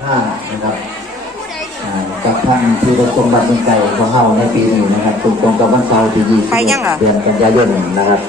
ห้านะครับอ่ากับท่านที่รับชมบัตรเป็นไก่ของเฮาในปีนี้นะครับตรงตรงกับวันเสาร์ที่ยี่สิบไปยังเหรอเดือนกันยายนนะครับ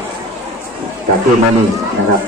จากที่มานี่นะครับ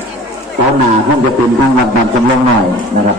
ตอนหนาท่านจะเป็นทางวัดบางจำลองหน่อยนะครับ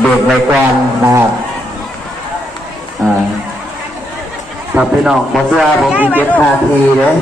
เบรกไว้ก่อนนะครับอ่าครับพี่น้องผมเชื่อผมมีเจ็ดนาทีเลย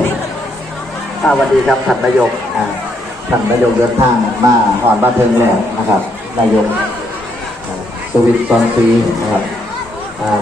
อ่าสวัสดีครับท่านนายกอ่าท่านนายกเดินทางมาหอนบ้านเทิงแล้วนะครับ นายก สวิตซอนซีนะครับ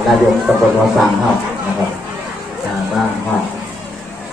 นายกตำบลวังสังเฮานะครับอ่าบ้างฮอด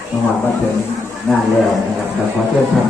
เมื่อวานมาถึงงานแล้วนะครับแต่ขอเชิญท่าน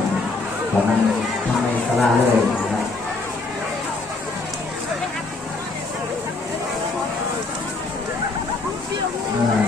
ขอนั้นทำในสลาเลยนะครับอ่า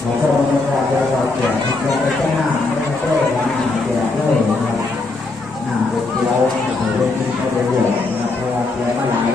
ขอโทษนะครับเราเราแจกเราไปแค่หน้าไม่ได้ก็เลยหน้าแจกเลยนะครับหน้าเป็นเกียวนะครับเรื่องนี้ก็เป็นเรื่องนะครับเพราะว่าเกียวมาหลาย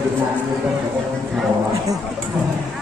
เราต้องกินน้ำนี่ต้องขอต้องเข่าอะ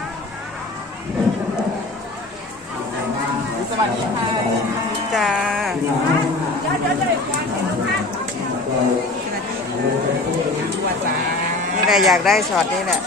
จ้านี่แหละอยากได้ช็อตนี่แหละ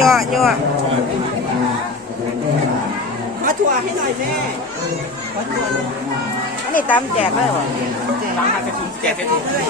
ยั่วยั่ว มาทัวร์ให้หน่อยแม่มาทัวร์อันนี้ตามแจกเลยเหรอแจกไปถุงเลย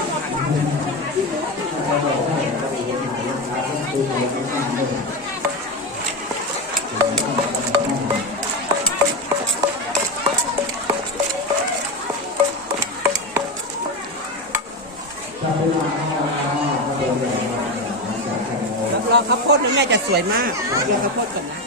รับรองข้าวโพดนะแม่จะสวยมากรอข้าวโพดก่อนนะ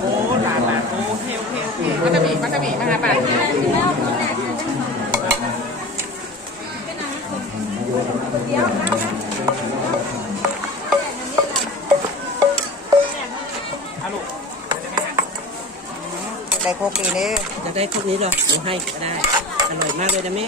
โอ้หลานหลานโอ้เฮลเฮลเฮลมัตบีมัตบีมาป่ะฮัลโหลได้โคกดีนี่จะได้พวกนี้เหรอหนูให้ก็ได้ อร่อยมากเลยนะแม่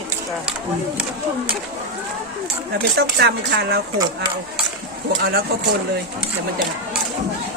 เราไม่ต้องตำค่ะ เราโขลกเอา โขลกเอาแล้วก็คนเลย เดี๋ยวมันจะ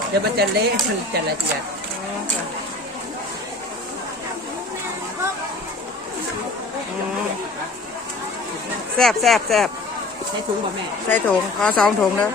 เดี๋ยวมันจะเละมันจะละเอียดอืมแซ่บแซ่บแซ่บใช้ถุงป่ะแม่ ใส่ถุงขอสองถุงเด้อ